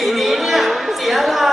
สีนี้เนี่ย เสียอะไร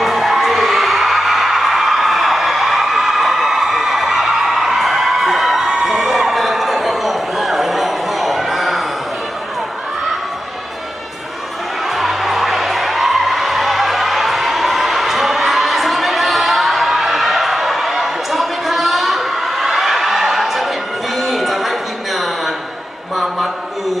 มามัดมือ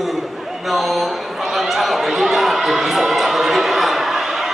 น้องประกันชาติออกไปที่ยากอย่างนี้สมจับไปที่บ้าน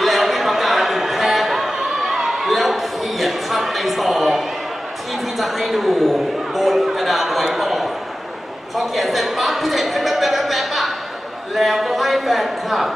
แล้วให้ประกาศหนึ่งแท่งแล้วเขียนคำในซองที่พี่จะให้ดูบนกระดาษไว้ก่อนพอเขียนเสร็จปั๊บพี่เห็นแป๊บแป๊บแป๊บแป๊บอะแล้วก็ให้แฟนคลับ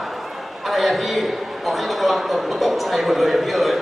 อะไรอะพี่บอกให้ตัวกลางตกตกใจหมดเลยอะพี่เอ๋ย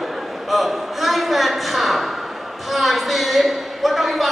เออให้แฟนคลับถ่ายสิว่าน้องอีวา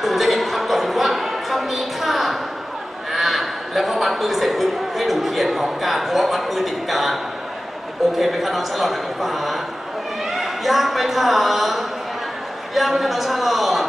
หนูจะเห็นคำก่อนเห็นว่าคำนี้ค่ะอ่าแล้วพอมัดมือเสร็จปุ๊บให้หนูเขียนของการเพราะว่ามัดมือติดกันโอเคไหมคะน้องชาลอตนะพี่ฟ้ายากไหมคะยากไหมคะน้องชาลอต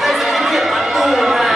ในสิ่งที่เขียนมัดมือนะ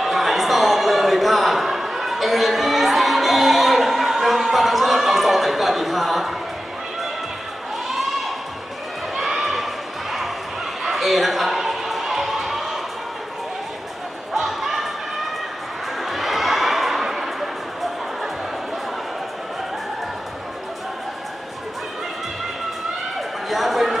E a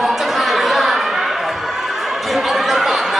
พอมจะทายหรือยังเดี๋ยวเอาไปฝากนะ